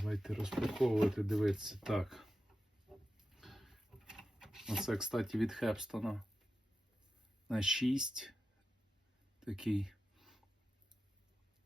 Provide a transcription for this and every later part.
Давайте розпаковувати, дивитися. Так. Оце, кстати, від Хепстона. На 6. Такий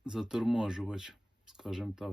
заторможувач, скажімо так.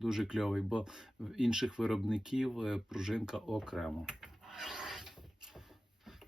Дуже кльовий, бо в інших виробників е, пружинка окремо.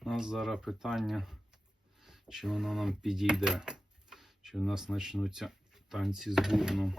У нас зараз питання, чи воно нам підійде, чи в нас почнуться танці з бубном.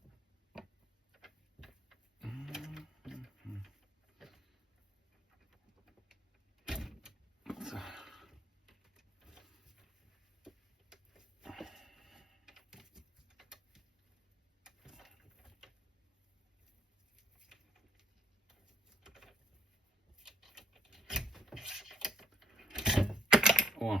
О,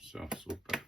все, супер.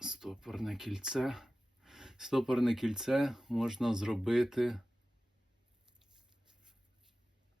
Стопорне кільце. Стопорне кільце можна зробити.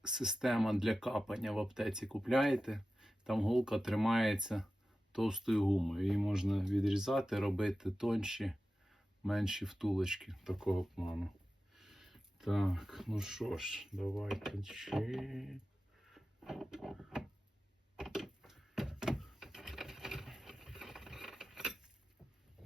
Система для капання в аптеці купляєте. Там голка тримається товстою гумою. Її можна відрізати, робити тонші, менші втулочки такого плану. Так, ну що ж, давайте ще.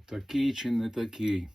Такий чи не такий.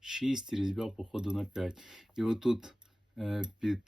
6 різьба, походу, на 5. І отут е, під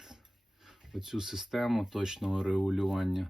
оцю систему точного регулювання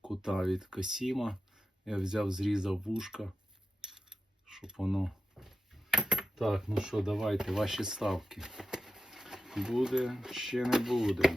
кута від Касіма я взяв, зрізав вушка, щоб воно. Так, ну що, давайте ваші ставки. Буде, ще не буде.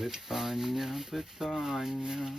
Питання, питання.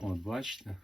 От, бачите?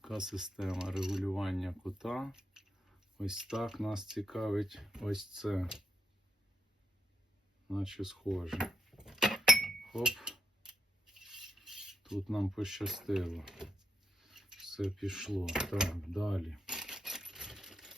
Така система регулювання кута. Ось так нас цікавить ось це. Наче схоже. Хоп. Тут нам пощастило. Все пішло. Так, далі.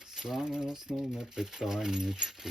Саме основне питаннячко.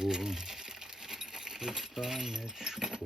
Питаннячко.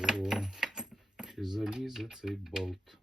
Чи залізе цей болт?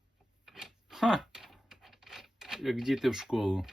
Ха! Як діти в школу.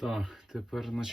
Так, тепер починаємо.